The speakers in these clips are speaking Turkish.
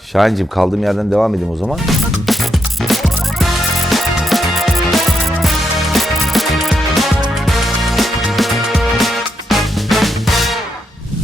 Şahin'cim kaldığım yerden devam edeyim o zaman.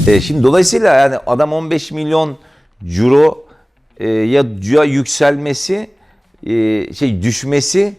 E, şimdi dolayısıyla yani adam 15 milyon euro e, ya, ya yükselmesi e, şey düşmesi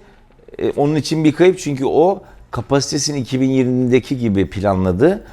e, onun için bir kayıp çünkü o kapasitesini 2020'deki gibi planladı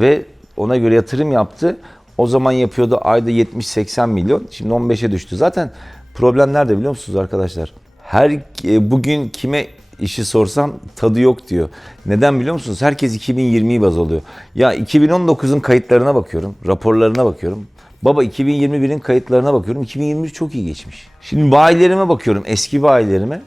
ve ona göre yatırım yaptı. O zaman yapıyordu ayda 70-80 milyon. Şimdi 15'e düştü. Zaten problem nerede biliyor musunuz arkadaşlar? Her e, bugün kime işi sorsam tadı yok diyor. Neden biliyor musunuz? Herkes 2020'yi baz alıyor. Ya 2019'un kayıtlarına bakıyorum, raporlarına bakıyorum. Baba 2021'in kayıtlarına bakıyorum. 2021 çok iyi geçmiş. Şimdi bayilerime bakıyorum, eski bayilerime.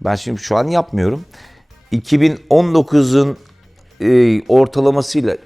Ben şimdi şu an yapmıyorum. 2019'un e, ortalamasıyla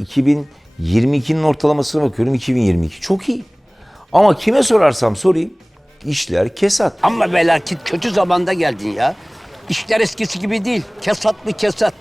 2022'nin ortalamasına bakıyorum 2022. Çok iyi. Ama kime sorarsam sorayım işler kesat. Ama velakin kötü zamanda geldin ya. İşler eskisi gibi değil. Kesat mı kesat.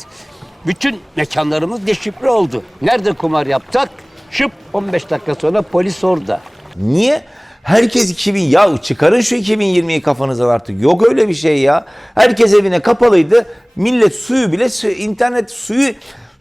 Bütün mekanlarımız deşifre oldu. Nerede kumar yapsak? Şıp 15 dakika sonra polis orada. Niye? Herkes 2000 ya çıkarın şu 2020'yi kafanızdan artık. Yok öyle bir şey ya. Herkes evine kapalıydı. Millet suyu bile internet suyu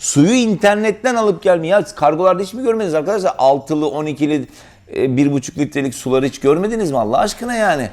suyu internetten alıp gelmiyor. Ya kargolarda hiç mi görmediniz arkadaşlar? Altılı, 12'li, e, bir buçuk litrelik suları hiç görmediniz mi Allah aşkına yani?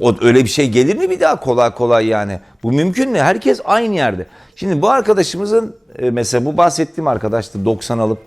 O, öyle bir şey gelir mi bir daha kolay kolay yani? Bu mümkün mü? Herkes aynı yerde. Şimdi bu arkadaşımızın e, mesela bu bahsettiğim arkadaştı 90 alıp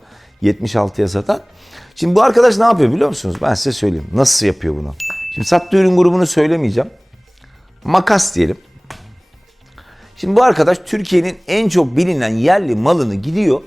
76'ya satan. Şimdi bu arkadaş ne yapıyor biliyor musunuz? Ben size söyleyeyim. Nasıl yapıyor bunu? Şimdi sattığı ürün grubunu söylemeyeceğim. Makas diyelim. Şimdi bu arkadaş Türkiye'nin en çok bilinen yerli malını gidiyor.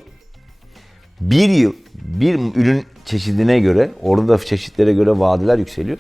Bir yıl bir ürün çeşidine göre, orada da çeşitlere göre vadeler yükseliyor.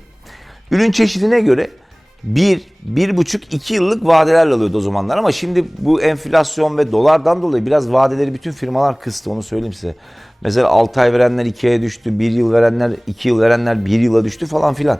Ürün çeşidine göre bir, bir buçuk, iki yıllık vadelerle alıyordu o zamanlar ama şimdi bu enflasyon ve dolardan dolayı biraz vadeleri bütün firmalar kıstı onu söyleyeyim size. Mesela 6 ay verenler 2 aya düştü, 1 yıl verenler 2 yıl verenler 1 yıla düştü falan filan.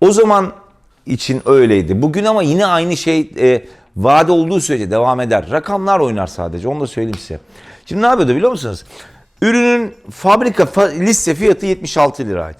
O zaman için öyleydi. Bugün ama yine aynı şey e, vade olduğu sürece devam eder. Rakamlar oynar sadece onu da söyleyeyim size. Şimdi ne yapıyordu biliyor musunuz? Ürünün fabrika fa- liste fiyatı 76 liraydı.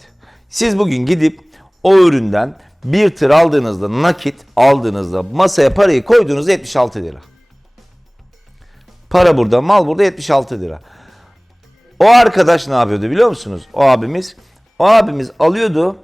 Siz bugün gidip o üründen bir tır aldığınızda nakit aldığınızda masaya parayı koyduğunuzda 76 lira. Para burada, mal burada 76 lira. O arkadaş ne yapıyordu biliyor musunuz? O abimiz. O abimiz alıyordu.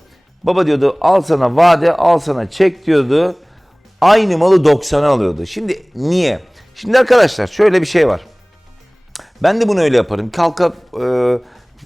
Baba diyordu al sana vade, al sana çek diyordu. Aynı malı 90'a alıyordu. Şimdi niye? Şimdi arkadaşlar şöyle bir şey var. Ben de bunu öyle yaparım. Kalkıp e,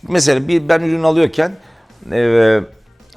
mesela bir ben ürün alıyorken e,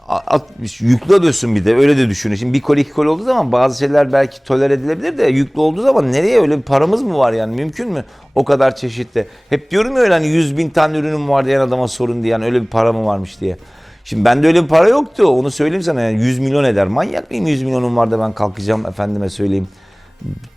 at, yüklü alıyorsun bir de öyle de düşünün. Şimdi bir koli iki koli olduğu zaman bazı şeyler belki toler edilebilir de yüklü olduğu zaman nereye öyle bir paramız mı var yani mümkün mü? O kadar çeşitli. Hep diyorum ya öyle hani 100 bin tane ürünüm var diyen adama sorun diye yani öyle bir para mı varmış diye. Şimdi bende öyle bir para yoktu. Onu söyleyeyim sana yani 100 milyon eder. Manyak mıyım 100 milyonum var da ben kalkacağım efendime söyleyeyim.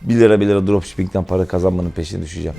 1 lira 1 lira dropshipping'den para kazanmanın peşine düşeceğim.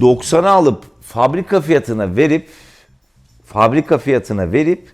90'a alıp fabrika fiyatına verip fabrika fiyatına verip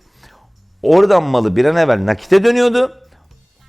oradan malı bir an evvel nakite dönüyordu.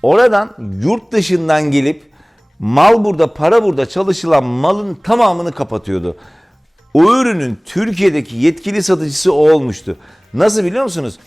Oradan yurt dışından gelip mal burada para burada çalışılan malın tamamını kapatıyordu. O ürünün Türkiye'deki yetkili satıcısı o olmuştu. Nasıl biliyor musunuz?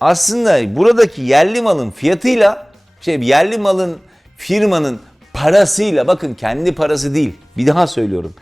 Aslında buradaki yerli malın fiyatıyla şey yerli malın firmanın parasıyla bakın kendi parası değil. Bir daha söylüyorum.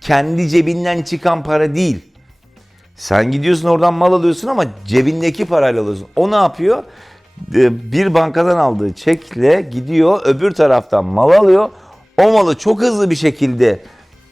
Kendi cebinden çıkan para değil. Sen gidiyorsun oradan mal alıyorsun ama cebindeki parayla alıyorsun. O ne yapıyor? Ee, Bir bankadan aldığı çekle gidiyor öbür taraftan mal alıyor. O malı çok hızlı bir şekilde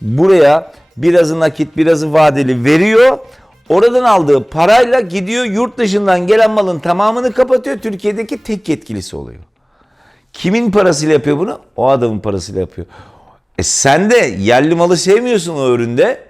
buraya birazı nakit birazı vadeli veriyor. Oradan aldığı parayla gidiyor yurt dışından gelen malın tamamını kapatıyor. Türkiye'deki tek yetkilisi oluyor. Kimin parasıyla yapıyor bunu? O adamın parasıyla yapıyor. E sen de yerli malı sevmiyorsun o üründe.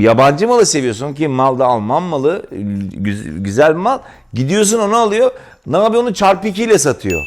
Yabancı malı seviyorsun ki malda Alman malı güz- güzel mal. Gidiyorsun onu alıyor. Ne yapıyor onu çarpı 2 ile satıyor.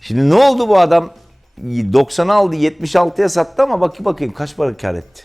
Şimdi ne oldu bu adam? 90 aldı 76'ya sattı ama bakayım bakayım kaç para kar etti?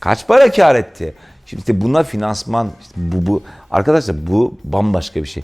Kaç para kar etti? Şimdi işte buna finansman işte bu, bu arkadaşlar bu bambaşka bir şey.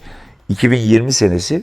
2020 senesi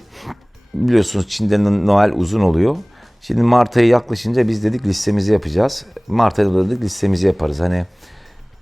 biliyorsunuz Çin'de Noel uzun oluyor. Şimdi Mart ayı yaklaşınca biz dedik listemizi yapacağız. Mart ayında dedik listemizi yaparız. Hani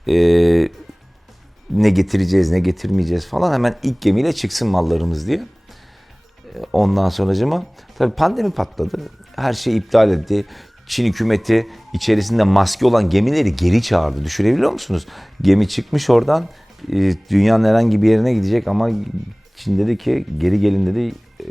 e, ne getireceğiz, ne getirmeyeceğiz falan hemen ilk gemiyle çıksın mallarımız diye. Ondan sonracıma tabii pandemi patladı. Her şey iptal edildi. Çin hükümeti içerisinde maske olan gemileri geri çağırdı. Düşünebiliyor musunuz? Gemi çıkmış oradan e, dünyanın herhangi bir yerine gidecek ama Çin dedi ki geri gelin dedi. e,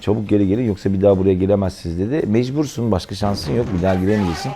Çabuk geri gelin yoksa bir daha buraya gelemezsiniz dedi. Mecbursun başka şansın yok bir daha giremeyeceksin.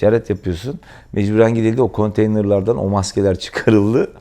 Ticaret yapıyorsun. Mecburen gidildi o konteynerlardan o maskeler çıkarıldı.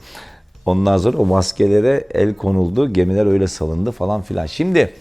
Ondan sonra o maskelere el konuldu. Gemiler öyle salındı falan filan. Şimdi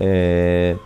eee,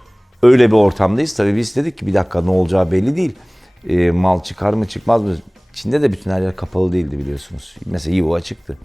öyle bir ortamdayız. Tabii biz dedik ki bir dakika ne olacağı belli değil. Eee, mal çıkar mı çıkmaz mı? Çin'de de bütün her yer kapalı değildi biliyorsunuz. Mesela Yiwu açıktı.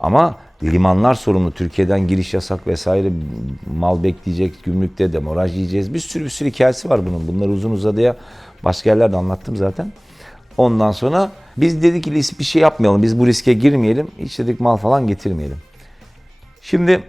Ama limanlar sorumlu. Türkiye'den giriş yasak vesaire. Mal bekleyecek, gümrükte demoraj yiyeceğiz. Bir sürü bir sürü hikayesi var bunun. Bunları uzun uzadıya başka yerlerde anlattım zaten. Ondan sonra biz dedik ki bir şey yapmayalım. Biz bu riske girmeyelim. Hiç dedik mal falan getirmeyelim. Şimdi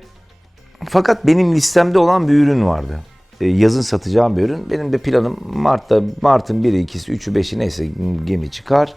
fakat benim listemde olan bir ürün vardı. E, yazın satacağım bir ürün. Benim de planım Mart'ta Mart'ın 1'i, 2'si, 3'ü, 5'i neyse gemi çıkar.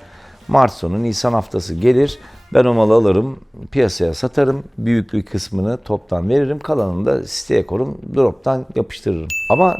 Mart sonu Nisan haftası gelir. Ben o malı alırım, piyasaya satarım. Büyük bir kısmını toptan veririm. Kalanını da siteye korum, drop'tan yapıştırırım. Ama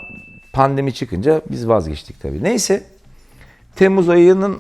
pandemi çıkınca biz vazgeçtik tabii. Neyse Temmuz ayının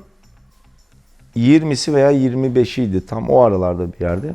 20'si veya 25'iydi tam o aralarda bir yerde.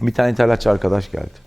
Bir tane ithalatçı arkadaş geldi.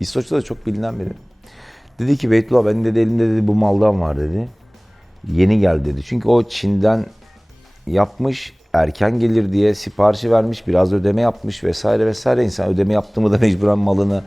İsveç'te de çok bilinen biri. Dedi ki Beytullah benim dedi elimde dedi bu maldan var dedi. Yeni geldi dedi. Çünkü o Çin'den yapmış erken gelir diye siparişi vermiş biraz ödeme yapmış vesaire vesaire. İnsan ödeme yaptı mı da mecburen malını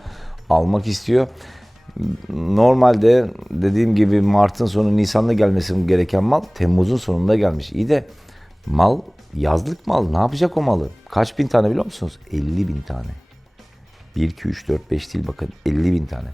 almak istiyor. Normalde dediğim gibi Mart'ın sonu Nisan'da gelmesi gereken mal Temmuz'un sonunda gelmiş. İyi de mal yazlık mal ne yapacak o malı? Kaç bin tane biliyor musunuz? 50 bin tane. 1, 2, 3, 4, 5 değil bakın 50 bin tane.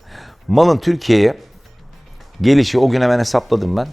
Malın Türkiye'ye gelişi o gün hemen hesapladım ben.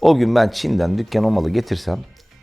O gün ben Çin'den dükkan o malı getirsem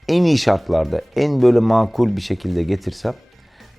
en iyi şartlarda en böyle makul bir şekilde getirsem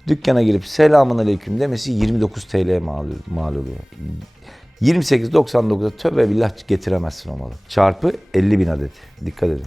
dükkana girip selamun aleyküm demesi 29 TL mal, mal oluyor. 28.99'a tövbe billah getiremezsin o malı. Çarpı 50 bin adet. Dikkat edin.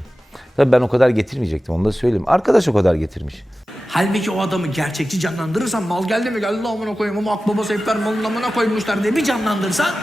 Tabii ben o kadar getirmeyecektim onu da söyleyeyim. Arkadaş o kadar getirmiş. Halbuki o adamı gerçekçi canlandırırsan mal geldi mi geldi amına koyayım ama akbaba seyfler malın amına koymuşlar diye bir canlandırsan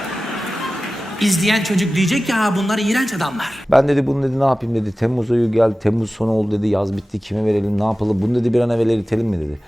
izleyen çocuk diyecek ki ha bunlar iğrenç adamlar. Ben dedi bunu dedi ne yapayım dedi. Temmuz ayı geldi. Temmuz sonu oldu dedi. Yaz bitti. Kime verelim ne yapalım. Bunu dedi bir an evvel eritelim mi dedi.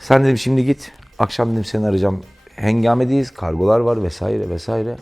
Sen dedim şimdi git. Akşam dedim seni arayacağım. Hengamedeyiz. Kargolar var vesaire vesaire.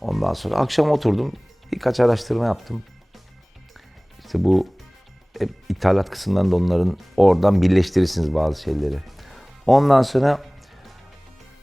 Ondan sonra akşam oturdum. Birkaç araştırma yaptım. İşte bu hep ithalat kısmından da onların oradan birleştirirsiniz bazı şeyleri. Ondan sonra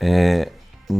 eee,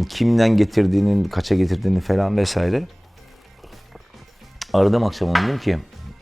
kimden getirdiğinin, kaça getirdiğini falan vesaire. Aradım akşam onu dedim ki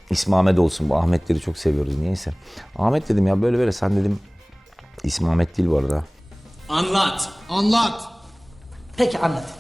İsmi Ahmet olsun bu Ahmetleri çok seviyoruz niyeyse. Ahmet dedim ya böyle böyle sen dedim İsmi Ahmet değil bu arada. Anlat. Anlat. Peki anlatayım.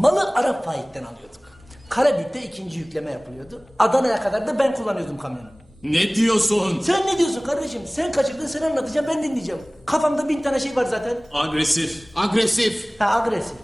Malı Arap Faik'ten alıyorduk. Karabük'te ikinci yükleme yapılıyordu. Adana'ya kadar da ben kullanıyordum kamyonu. Ne diyorsun? Sen ne diyorsun kardeşim? Sen kaçırdın sen anlatacaksın ben dinleyeceğim. Kafamda bin tane şey var zaten. Agresif. Agresif. Ha agresif.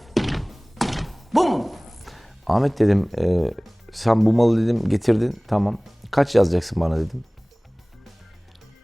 Bu mu? Ahmet dedim e, sen bu malı dedim getirdin tamam. Kaç yazacaksın bana dedim.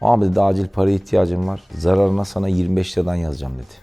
Abi dedi acil paraya ihtiyacım var. Zararına sana 25 liradan yazacağım dedi.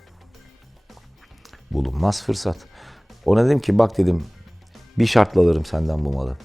Bulunmaz fırsat. Ona dedim ki bak dedim bir şartla alırım senden bu malı.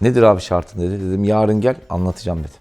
Nedir abi şartın dedi. Dedim yarın gel anlatacağım dedi.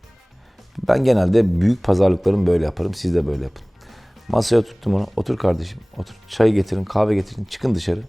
Ben genelde büyük pazarlıklarımı böyle yaparım. Siz de böyle yapın. Masaya tuttum onu. Otur kardeşim. Otur. Çay getirin, kahve getirin. Çıkın dışarı.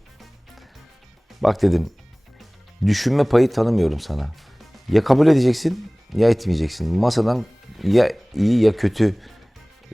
Bak dedim. Düşünme payı tanımıyorum sana. Ya kabul edeceksin ya etmeyeceksin. Masadan ya iyi ya kötü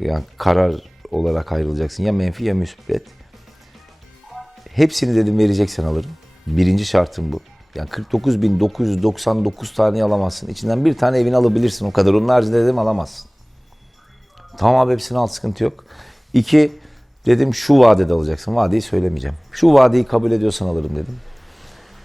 yani karar olarak ayrılacaksın. Ya menfi ya müsbet. Hepsini dedim vereceksen alırım. Birinci şartım bu. Yani 49.999 tane alamazsın. İçinden bir tane evini alabilirsin o kadar. Onun haricinde dedim alamazsın. Tamam abi hepsini al sıkıntı yok. İki dedim şu vadede alacaksın. Vadeyi söylemeyeceğim. Şu vadeyi kabul ediyorsan alırım dedim.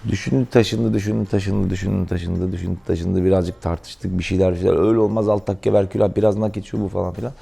Düşündü taşındı, düşündü taşındı, düşündü taşındı, düşündü taşındı. Birazcık tartıştık bir şeyler bir şeyler. Öyle olmaz alt takke ver biraz nakit şu bu falan filan.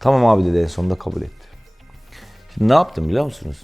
Tamam abi dedi en sonunda kabul etti. Şimdi ne yaptım biliyor musunuz?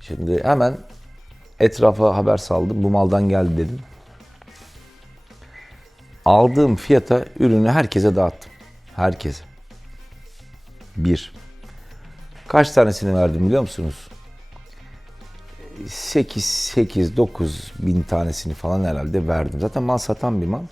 Şimdi hemen Etrafa haber saldım. Bu maldan geldi dedim. Aldığım fiyata ürünü herkese dağıttım. Herkese. Bir. Kaç tanesini verdim biliyor musunuz? 8, 8, 9 bin tanesini falan herhalde verdim. Zaten mal satan bir mal.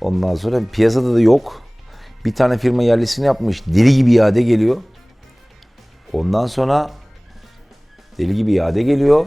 Ondan sonra piyasada da yok. Bir tane firma yerlisini yapmış. Deli gibi iade geliyor. Ondan sonra deli gibi iade geliyor.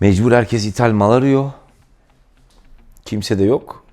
Mecbur herkes ithal mal arıyor. Kimse de yok.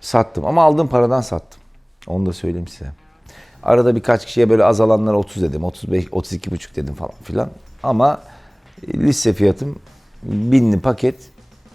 Sattım ama aldığım paradan sattım. Onu da söyleyeyim size. Arada birkaç kişiye böyle azalanlara 30 dedim, 35, 32 buçuk dedim falan filan. Ama liste fiyatım binli paket,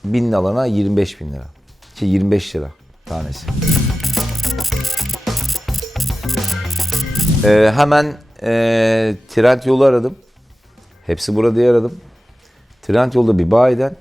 binli alana 25 bin lira. Şey 25 lira tanesi. Ee, hemen e, trend yolu aradım. Hepsi burada diye aradım. Trend yolda bir bayiden,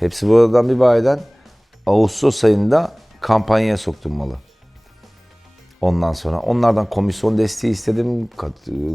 hepsi buradan bir bayiden Ağustos ayında kampanyaya soktum malı. Ondan sonra onlardan komisyon desteği istedim,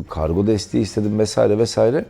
kargo desteği istedim vesaire vesaire.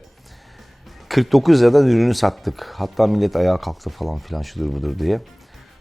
49 liradan ürünü sattık. Hatta millet ayağa kalktı falan filan şudur budur diye.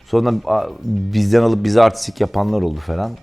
Sonra bizden alıp bize artistik yapanlar oldu falan.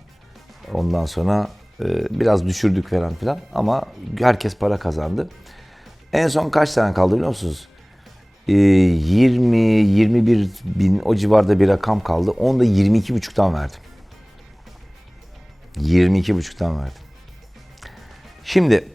Ondan sonra e, biraz düşürdük falan filan ama herkes para kazandı. En son kaç tane kaldı biliyor musunuz? E, 20-21 bin o civarda bir rakam kaldı. Onu da 22,5'tan verdim. 22,5'tan verdim. Şimdi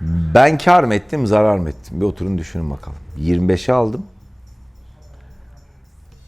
ben kar mı ettim, zarar mı ettim? Bir oturun düşünün bakalım. 25'e aldım.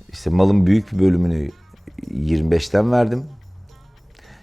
İşte malın büyük bir bölümünü 25'ten verdim.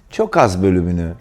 Çok az bölümünü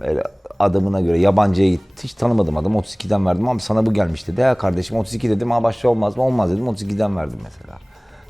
böyle adamına göre yabancıya gitti. Hiç tanımadım adam 32'den verdim ama sana bu gelmiş dedi. Ya kardeşim 32 dedim ama başta olmaz mı? Olmaz dedim 32'den verdim mesela.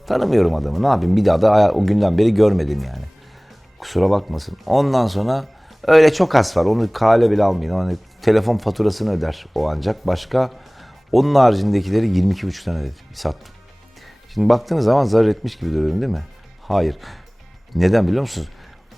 Tanımıyorum adamı ne yapayım bir daha da o günden beri görmedim yani. Kusura bakmasın. Ondan sonra öyle çok az var. Onu kale bile almayın. Hani telefon faturasını öder o ancak. Başka onun haricindekileri 22,5'tan ödedim. Sattım. Şimdi baktığınız zaman zarar etmiş gibi duruyorum değil mi? Hayır. Neden biliyor musunuz?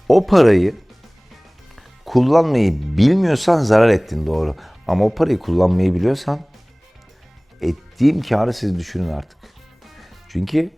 O parayı kullanmayı bilmiyorsan zarar ettin doğru. Ama o parayı kullanmayı biliyorsan ettiğim karı siz düşünün artık. Çünkü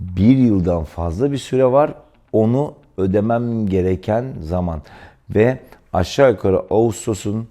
bir yıldan fazla bir süre var. Onu ödemem gereken zaman. Ve aşağı yukarı Ağustos'un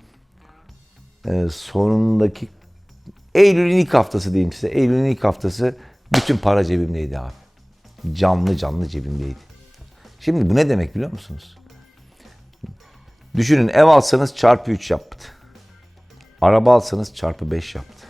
e, sonundaki Eylül'ün ilk haftası diyeyim size. Eylül'ün ilk haftası bütün para cebimdeydi abi. Canlı canlı cebimdeydi. Şimdi bu ne demek biliyor musunuz? Düşünün ev alsanız çarpı 3 yaptı. Araba alsanız çarpı 5 yaptı.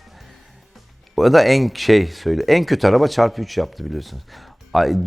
O da en şey söyle. En kötü araba çarpı 3 yaptı biliyorsunuz.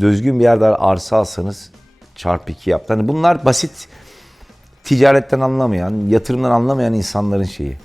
Düzgün bir yerde arsa alsanız çarpı 2 yaptı. Hani bunlar basit ticaretten anlamayan, yatırımdan anlamayan insanların şeyi.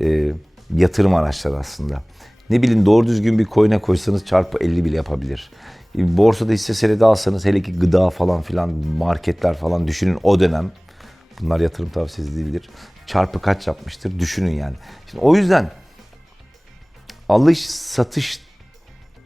E, yatırım araçları aslında. Ne bileyim doğru düzgün bir coin'e koysanız çarpı 50 bile yapabilir. E, Borsada hisse senedi alsanız hele ki gıda falan filan marketler falan düşünün o dönem. Bunlar yatırım tavsiyesi değildir. Çarpı kaç yapmıştır düşünün yani. Şimdi o yüzden alış satış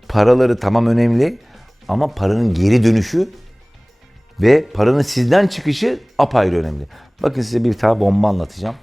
paraları tamam önemli ama paranın geri dönüşü ve paranın sizden çıkışı apayrı önemli. Bakın size bir tane bomba anlatacağım.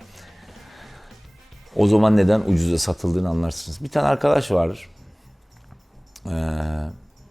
O zaman neden ucuza satıldığını anlarsınız. Bir tane arkadaş vardır. Ee,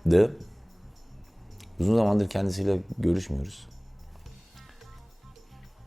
de uzun zamandır kendisiyle görüşmüyoruz.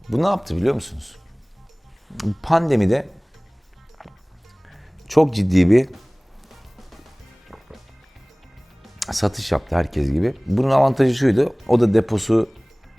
Bu ne yaptı biliyor musunuz? Pandemide çok ciddi bir satış yaptı herkes gibi. Bunun avantajı şuydu. O da deposu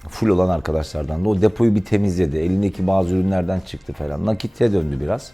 full olan arkadaşlardan da o depoyu bir temizledi. Elindeki bazı ürünlerden çıktı falan. Nakite döndü biraz.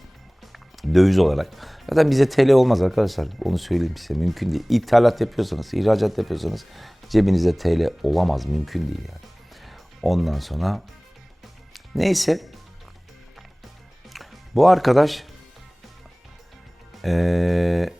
Döviz olarak. Zaten bize TL olmaz arkadaşlar. Onu söyleyeyim size. Mümkün değil. İthalat yapıyorsanız, ihracat yapıyorsanız cebinizde TL olamaz. Mümkün değil yani. Ondan sonra neyse bu arkadaş eee,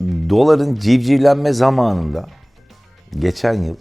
doların civcivlenme zamanında geçen yıl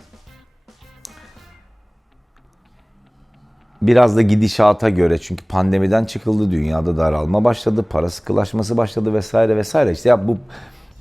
biraz da gidişata göre çünkü pandemiden çıkıldı, dünyada daralma başladı, para sıkılaşması başladı vesaire vesaire. İşte ya bu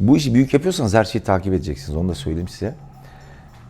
bu işi büyük yapıyorsanız her şeyi takip edeceksiniz. Onu da söyleyeyim size.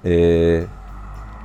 Ee,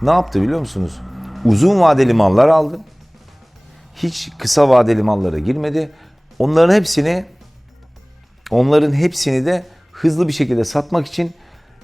ne yaptı biliyor musunuz? Uzun vadeli mallar aldı. Hiç kısa vadeli mallara girmedi. Onların hepsini Onların hepsini de hızlı bir şekilde satmak için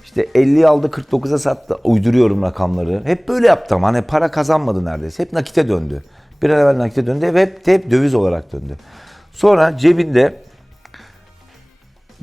işte 50'yi aldı 49'a sattı. Uyduruyorum rakamları. Hep böyle yaptı ama hani para kazanmadı neredeyse. Hep nakite döndü. Bir an evvel nakite döndü ve hep, hep döviz olarak döndü. Sonra cebinde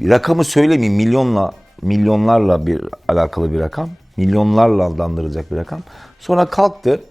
rakamı söylemeyeyim milyonla milyonlarla bir alakalı bir rakam. Milyonlarla adlandırılacak bir rakam. Sonra kalktı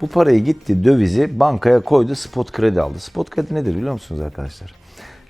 bu parayı gitti dövizi bankaya koydu spot kredi aldı. Spot kredi nedir biliyor musunuz arkadaşlar?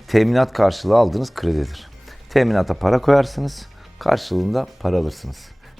Teminat karşılığı aldığınız kredidir. Teminata para koyarsınız karşılığında para alırsınız.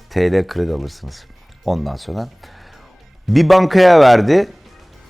TL kredi alırsınız. Ondan sonra bir bankaya verdi.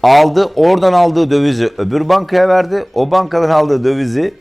Aldı. Oradan aldığı dövizi öbür bankaya verdi. O bankadan aldığı dövizi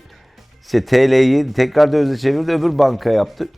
işte TL'yi tekrar dövize çevirdi. Öbür bankaya yaptı.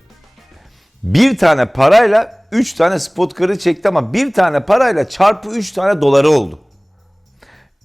Bir tane parayla 3 tane spot kredi çekti ama bir tane parayla çarpı 3 tane doları oldu.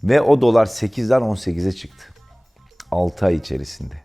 Ve o dolar 8'den 18'e çıktı. 6 ay içerisinde.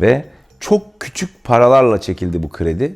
Ve çok küçük paralarla çekildi bu kredi.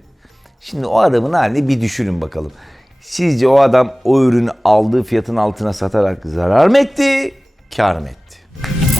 Şimdi o adamın halini bir düşünün bakalım. Sizce o adam o ürünü aldığı fiyatın altına satarak zarar mı etti, kar mı etti?